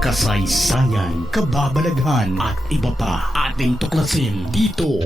kasaysayan, kababalaghan at iba pa ating tuklasin dito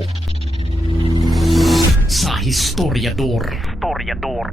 sa Historiador. Historiador.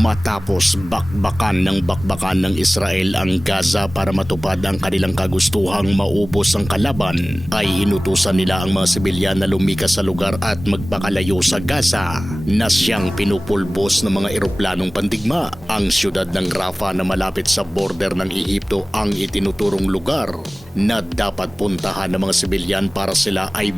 Matapos bakbakan ng bakbakan ng Israel ang Gaza para matupad ang kanilang kagustuhang maubos ang kalaban, ay hinutusan nila ang mga sibilyan na lumikas sa lugar at magpakalayo sa Gaza na siyang pinupulbos ng mga eroplanong pandigma. Ang siyudad ng Rafah na malapit sa border ng Ehipto ang itinuturong lugar na dapat puntahan ng mga sibilyan para sila ay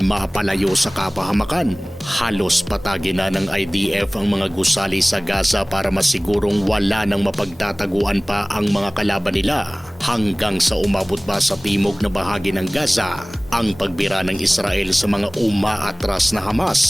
mapalayo sa kapahamakan. Halos patagi na ng IDF ang mga gusali sa Gaza para masigurong wala nang mapagtataguan pa ang mga kalaban nila hanggang sa umabot pa sa timog na bahagi ng Gaza ang pagbira ng Israel sa mga umaatras na Hamas.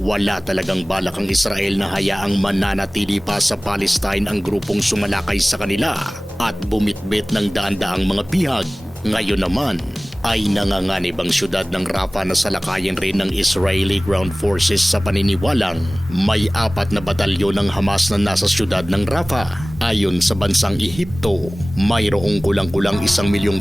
Wala talagang balak ang Israel na hayaang mananatili pa sa Palestine ang grupong sumalakay sa kanila at bumitbit ng daan-daang mga bihag ngayon naman ay nanganganib ang syudad ng Rafah na salakayin rin ng Israeli ground forces sa paniniwalang may apat na batalyon ng Hamas na nasa syudad ng Rafah. Ayon sa bansang Ehipto, mayroong kulang-kulang isang milyong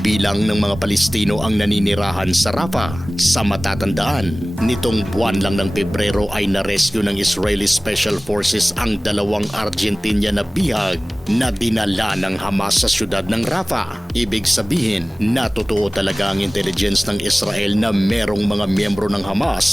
bilang ng mga Palestino ang naninirahan sa Rafah. Sa matatandaan, nitong buwan lang ng Pebrero ay narescue ng Israeli Special Forces ang dalawang Argentina na bihag na dinala ng Hamas sa syudad ng Rafah. Ibig sabihin na totoo talaga ang intelligence ng Israel na merong mga miyembro ng Hamas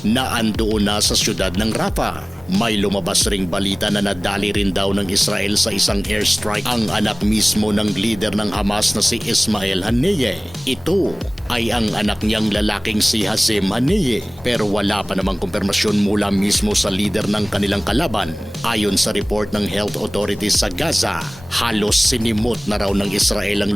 na andoon na sa syudad ng Rafah. May lumabas ring balita na nadali rin daw ng Israel sa isang airstrike ang anak mismo ng leader ng Hamas na si Ismail Haniyeh. Ito ay ang anak niyang lalaking si Hazem Haniyeh pero wala pa namang kumpirmasyon mula mismo sa leader ng kanilang kalaban. Ayon sa report ng health authorities sa Gaza, halos sinimot na raw ng Israel ang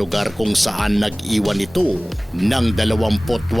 lugar kung saan nag-iwan ito ng 28,000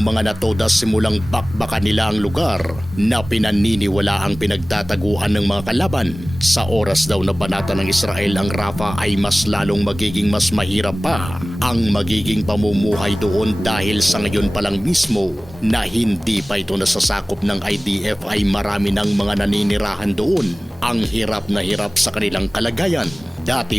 mga natoda simulang bakbakan nila ang lugar na pinaniniwala ang pinagtataguan ng mga kalaban. Sa oras daw na banata ng Israel ang Rafah ay mas lalong magiging mas mahirap pa ang magiging pamumuhay doon dahil sa ngayon pa lang mismo na hindi pa ito nasasakop ng IDF ay marami ng mga naninirahan doon ang hirap na hirap sa kanilang kalagayan. Dati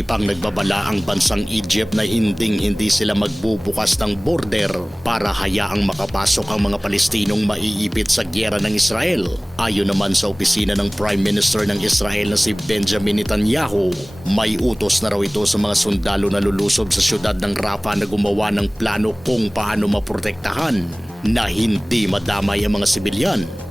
pang nagbabala ang bansang Egypt na hinding hindi sila magbubukas ng border para hayaang makapasok ang mga Palestinong maiipit sa gyera ng Israel. Ayon naman sa opisina ng Prime Minister ng Israel na si Benjamin Netanyahu, may utos na raw ito sa mga sundalo na lulusob sa syudad ng Rafah na gumawa ng plano kung paano maprotektahan na hindi madamay ang mga sibilyan.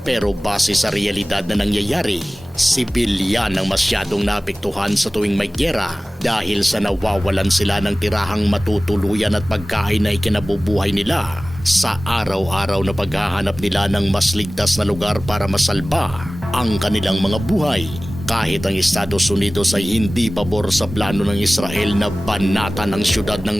Pero base sa realidad na nangyayari, sibilyan ang masyadong naapektuhan sa tuwing may gyera dahil sa nawawalan sila ng tirahang matutuluyan at pagkain na ikinabubuhay nila sa araw-araw na paghahanap nila ng mas ligtas na lugar para masalba ang kanilang mga buhay. Kahit ang Estados Unidos ay hindi pabor sa plano ng Israel na banatan ang syudad ng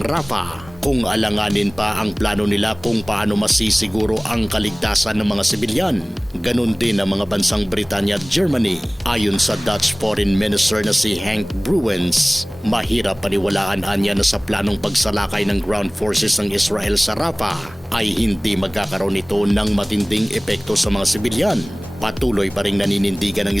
Rafah kung alanganin pa ang plano nila kung paano masisiguro ang kaligtasan ng mga sibilyan. Ganon din ang mga bansang Britanya at Germany. Ayon sa Dutch Foreign Minister na si Hank Bruins, mahirap paniwalaan anya na sa planong pagsalakay ng ground forces ng Israel sa Rafah ay hindi magkakaroon ito ng matinding epekto sa mga sibilyan. Patuloy pa rin naninindigan ng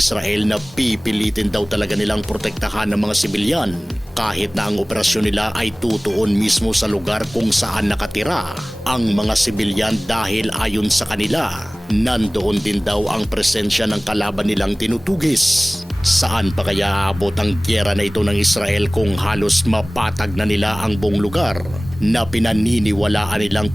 Israel na pipilitin daw talaga nilang protektahan ng mga sibilyan kahit na ang operasyon nila ay tutuon mismo sa lugar kung saan nakatira ang mga sibilyan dahil ayon sa kanila, nandoon din daw ang presensya ng kalaban nilang tinutugis. Saan pa kaya aabot ang gyera na ito ng Israel kung halos mapatag na nila ang buong lugar na pinaniniwalaan nilang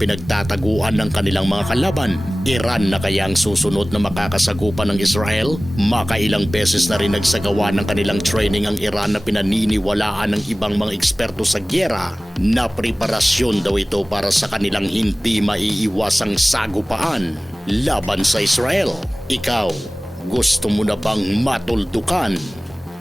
pinagtataguan ng kanilang mga kalaban? Iran na kaya ang susunod na makakasagupan ng Israel? Makailang beses na rin nagsagawa ng kanilang training ang Iran na pinaniniwalaan ng ibang mga eksperto sa gyera na preparasyon daw ito para sa kanilang hindi maiiwasang sagupaan laban sa Israel. Ikaw, gusto mo na bang matuldukan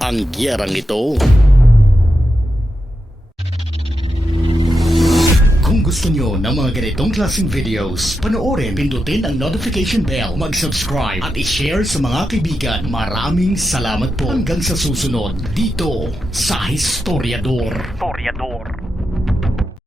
ang gyerang ito? Kung gusto nyo ng mga ganitong klaseng videos, panoorin, pindutin ang notification bell, mag-subscribe at i-share sa mga kaibigan. Maraming salamat po hanggang sa susunod dito sa Historiador. Historiador.